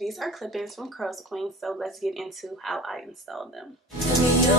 These are clip-ins from Curls Queen, so let's get into how I installed them. Tell me you'll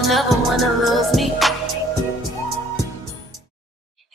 never wanna lose me.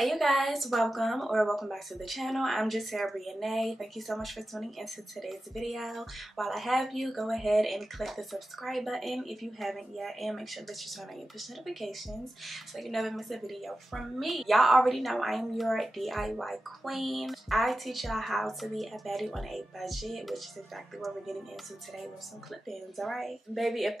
Hey you guys, welcome or welcome back to the channel. I'm Jaterra Bria'Na. Thank you so much for tuning into today's video. While I have you, go ahead and click the subscribe button if you haven't yet and make sure that you turn on your push notifications so you never miss a video from me. Y'all already know I am your DIY queen. I teach y'all how to be a baddie on a budget, which is exactly what we're getting into today with some clip-ins, alright? Baby, if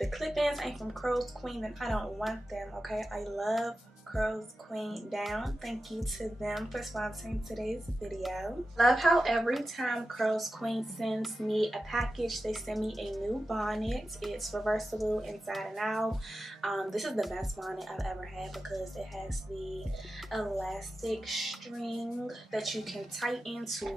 the clip-ins ain't from Curls Queen, then I don't want them, okay? I love Curls Queen down. Thank you to them for sponsoring today's video. Love how every time Curls Queen sends me a package, they send me a new bonnet. It's reversible inside and out. Um, this is the best bonnet I've ever had because it has the elastic string that you can tighten to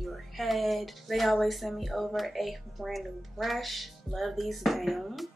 your head. They always send me over a brand new brush. Love these down.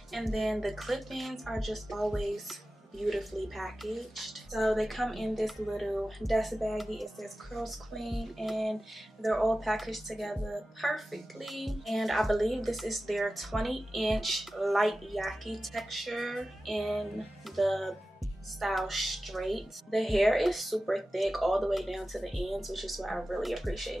And then the clip-ins are just always beautifully packaged. So they come in this little dust baggie. It says Curls Queen and they're all packaged together perfectly. And I believe this is their 20 inch light yaki texture in the style straight. The hair is super thick all the way down to the ends, which is what I really appreciate.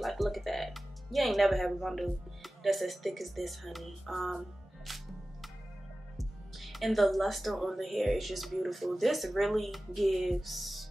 Like, look at that. You ain't never have a bundle that's as thick as this, honey. Um, and the luster on the hair is just beautiful. This really gives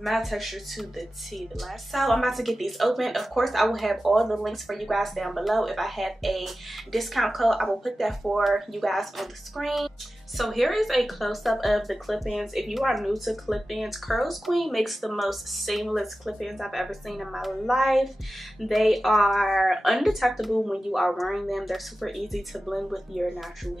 my texture to the T. The last so I'm about to get these open. Of course, I will have all the links for you guys down below. If I have a discount code, I will put that for you guys on the screen. So here is a close-up of the clip-ins. If you are new to clip-ins, Curls Queen makes the most seamless clip-ins I've ever seen in my life. They are undetectable when you are wearing them. They're super easy to blend with your natural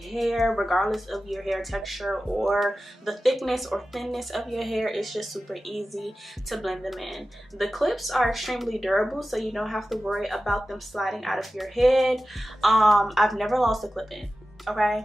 hair, regardless of your hair texture or the thickness or thinness of your hair. It's just super easy to blend them in. The clips are extremely durable, so you don't have to worry about them sliding out of your head. Um, I've never lost a clip-in, okay?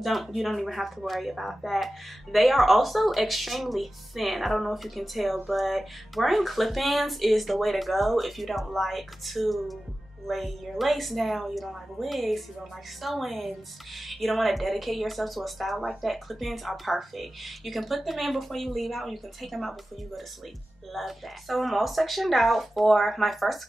Don't you don't even have to worry about that. They are also extremely thin. I don't know if you can tell but wearing clip-ins is the way to go if you don't like to lay your lace down you don't like wigs you don't like sew-ins you don't want to dedicate yourself to a style like that. Clip-ins are perfect. You can put them in before you leave out and you can take them out before you go to sleep. Love that. So i'm all sectioned out for my first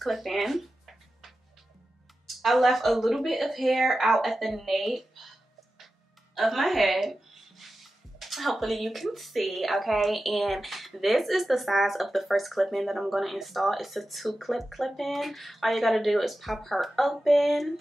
clip-in. I left a little bit of hair out at the nape of my head. Hopefully you can see okay? And this is the size of the first clip-in that i'm going to install. It's a two clip clip-in. All you got to do is pop her open.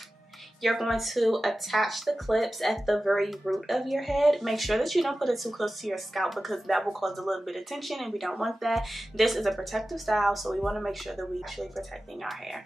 You're going to attach the clips at the very root of your head. Make sure that you don't put it too close to your scalp because that will cause a little bit of tension and we don't want that. This is a protective style so we want to make sure that we're actually protecting our hair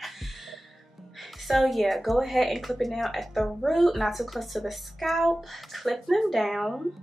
so yeah, go ahead and clip it down at the root, not too close to the scalp. Clip them down,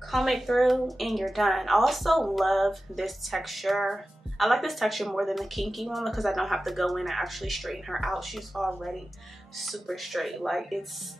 comb it through, and you're done. I also love this texture. I like this texture more than the kinky one because I don't have to go in and actually straighten her out. She's already super straight. Like it's,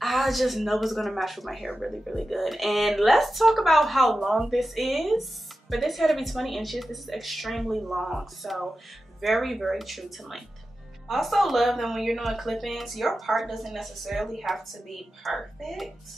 I just know it's gonna match with my hair really, really good. And let's talk about how long this is. For this hair to be 20 inches, this is extremely long. So very, very true to length. Also love that when you're doing clip-ins, your part doesn't necessarily have to be perfect.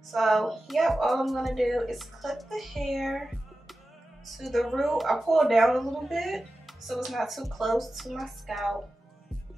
So, yep, all I'm gonna do is clip the hair to the root. I pull down a little bit so it's not too close to my scalp.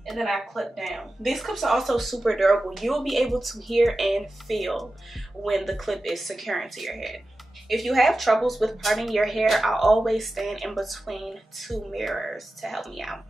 And then I clip down. These clips are also super durable. You'll be able to hear and feel when the clip is securing to your head. If you have troubles with parting your hair, I always stand in between two mirrors to help me out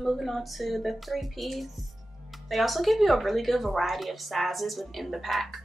moving on to the three piece they also give you a really good variety of sizes within the pack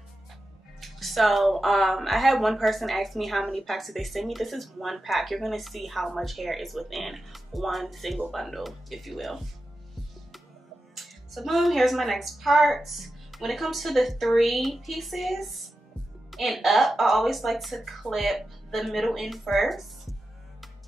so um, I had one person ask me how many packs did they send me. This is one pack. You're gonna see how much hair is within one single bundle, if you will. So boom, here's my next part. When it comes to the three pieces and up, I always like to clip the middle end first.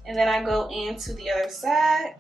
And then I go into the other side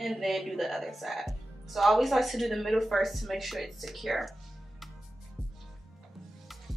and then do the other side. So I always like to do the middle first to make sure it's secure.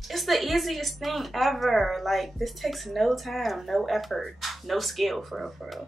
It's the easiest thing ever. Like this takes no time, no effort, no skill for real, for real.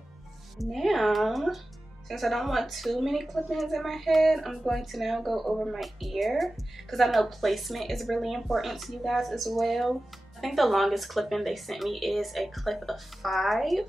Now, since I don't want too many clip-ins in my head, I'm going to now go over my ear because I know placement is really important to you guys as well. I think the longest clip-in they sent me is a clip of five.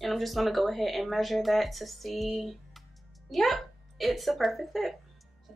And I'm just gonna go ahead and measure that to see, yep, it's a perfect fit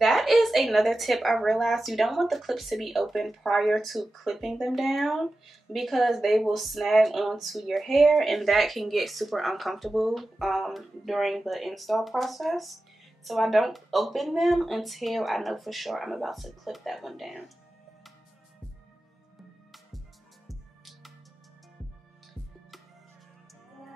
that is another tip I realized. You don't want the clips to be open prior to clipping them down because they will snag onto your hair and that can get super uncomfortable um, during the install process. So I don't open them until I know for sure I'm about to clip that one down.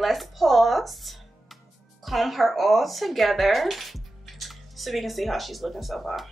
Right, let's pause comb her all together so we can see how she's looking so far.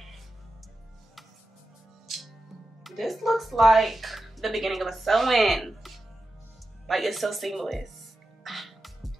This looks like the beginning of a sew-in. Like it's so seamless.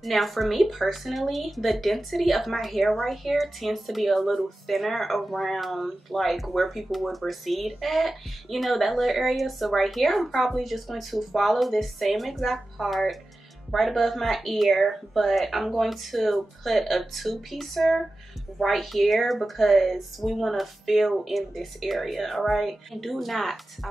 Now for me personally, the density of my hair right here tends to be a little thinner around like where people would recede at. You know, that little area. So right here, I'm probably just going to follow this same exact part right above my ear, but I'm going to put a two-piecer right here because we want to fill in this area, all right? And do not, I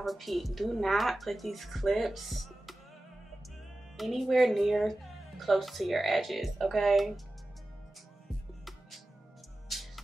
repeat, do not put these clips anywhere near close to your edges, okay?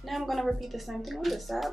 Now I'm gonna repeat the same thing on this side.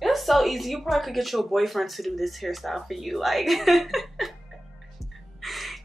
It's so easy. You probably could get your boyfriend to do this hairstyle for you. Like,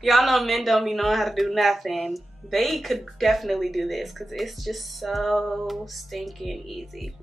y'all know men don't be knowing how to do nothing. They could definitely do this because it's just so stinking easy.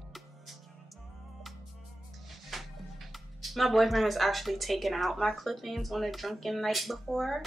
My boyfriend has actually taken out my clip-ins on a drunken night before.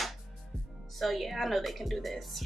So yeah i know they can do this.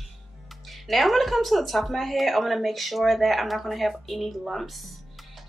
Now comes to come to the top of my hair i want to make sure that i'm not to have any lumps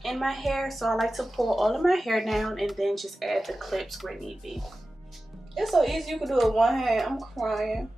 in my hair. So i like to pull all of my hair down and then just add the clips where need be it's so easy. You can do it one hand. I'm crying.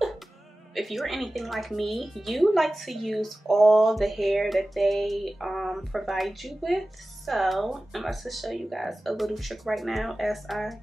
if you're anything like me, you like to use all the hair that they um, provide you with. So I'm about to show you guys a little trick right now as I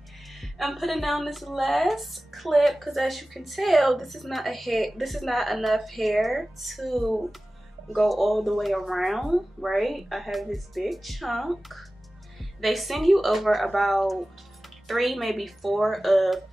am putting down this last clip because as you can tell, this is not a hair. This is not enough hair to go all the way around, right? I have this big chunk. They send you over about three, maybe four of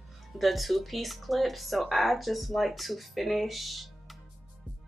the two-piece clips. So I just like to finish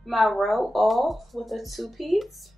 my row off with a two-piece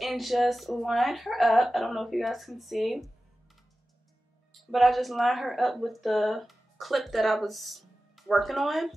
and just line her up. I don't know if you guys can see, but I just line her up with the clip that I was working on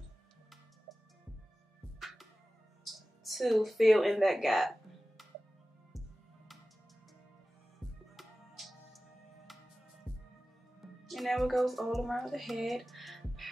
to fill in that gap. And now it goes all around the head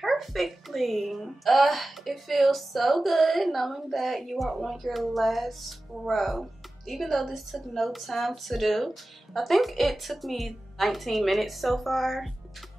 perfectly. Uh, it feels so good knowing that you are on your last row. Even though this took no time to do, I think it took me 19 minutes so far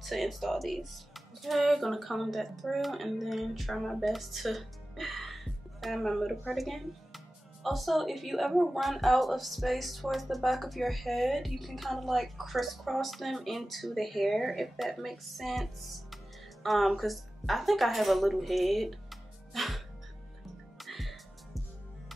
to install these. Okay, gonna comb that through and then try my best to find my middle part again. Also, if you ever run out of space towards the back of your head, you can kind of like crisscross them into the hair, if that makes sense. Um, because I think I have a little head.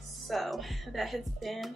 so that has been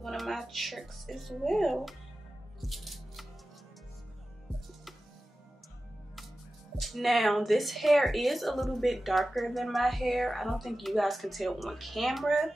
one of my tricks as well. Now, this hair is a little bit darker than my hair. I don't think you guys can tell on camera,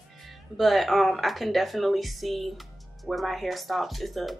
but um, I can definitely see where my hair stops. It's a,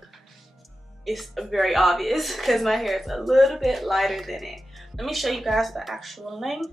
it's very obvious because my hair is a little bit lighter than it. Let me show you guys the actual length.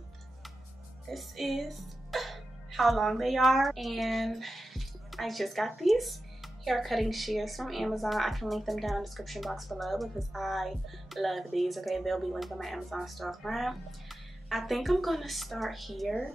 This is how long they are and I just got these hair cutting shears from Amazon. I can link them down in the description box below because I love these. Okay, they'll be linked on my Amazon storefront. I think I'm gonna start here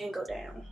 and go down.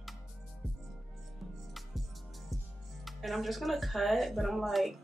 And I'm just gonna cut, but I'm like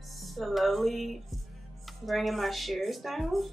slowly bringing my shears down.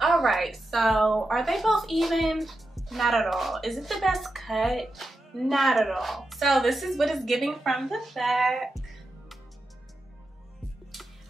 All right, so are they both even? Not at all. Is it the best cut? Not at all. So this is what it's giving from the back.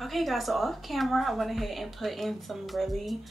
Okay guys, so off camera, I went ahead and put in some really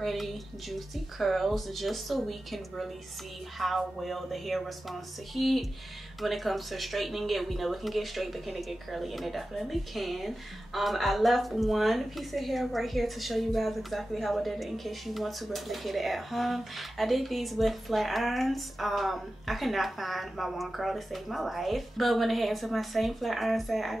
pretty juicy curls just so we can really see how well the hair responds to heat. When it comes to straightening it we know it can get straight but can it get curly? And it definitely can. Um, i left one piece of hair right here to show you guys exactly how i did it in case you want to replicate it at home. I did these with flat irons. Um, i cannot find my one curl to save my life. But went ahead into my same flat irons that i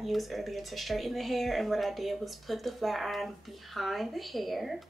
used earlier to straighten the hair and what i did was put the flat iron behind the hair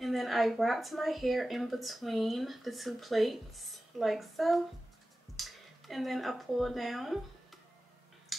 and then I wrapped my hair in between the two plates like so. And then I pull down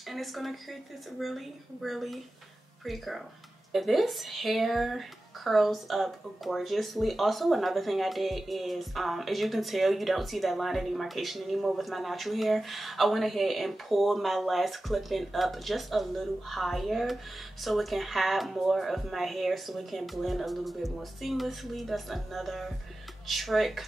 and it's gonna create this really really pretty curl. This hair curls up gorgeously. Also another thing i did is um, as you can tell you don't see that line of demarcation anymore with my natural hair. I went ahead and pulled my last clipping up just a little higher so it can hide more of my hair so it can blend a little bit more seamlessly. That's another trick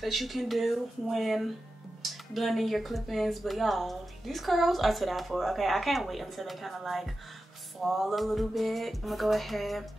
that you can do when blending your clip-ins but y'all these curls are to die for. Okay i can't wait until they kind of like fall a little bit. I'm gonna go ahead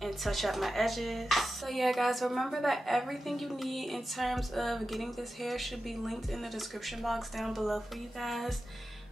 and touch up my edges so yeah guys remember that everything you need in terms of getting this hair should be linked in the description box down below for you guys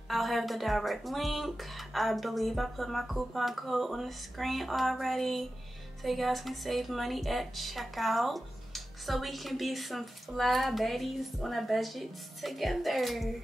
I'll have the direct link. I believe I put my coupon code on the screen already so you guys can save money at checkout so we can be some fly baddies on a budget together.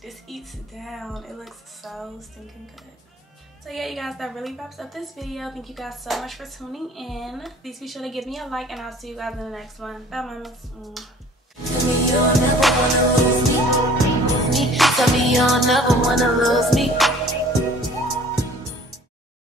This eats down. It looks so stinking good. So yeah, you guys, that really wraps up this video. Thank you guys so much for tuning in. Please be sure to give me a like and I'll see you guys in the next one. Bye, mamas.